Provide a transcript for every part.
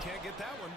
can't get that one.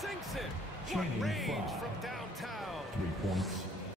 Sinks it. What range from downtown. Three points.